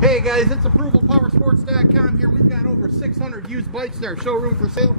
Hey guys, it's ApprovalPowersports.com here. We've got over 600 used bikes in our showroom for sale.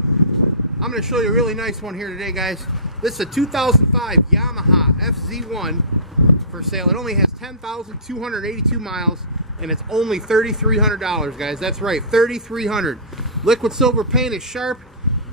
I'm going to show you a really nice one here today, guys. This is a 2005 Yamaha FZ1 for sale. It only has 10,282 miles and it's only $3,300, guys. That's right, $3,300. Liquid silver paint is sharp,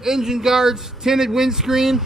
engine guards, tinted windscreen,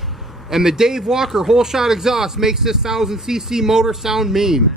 and the Dave Walker whole shot exhaust makes this 1000cc motor sound mean.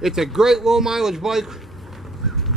It's a great low mileage bike,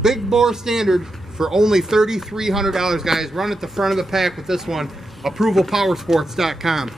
big bore standard for only $3,300, guys. Run at the front of the pack with this one, approvalpowersports.com.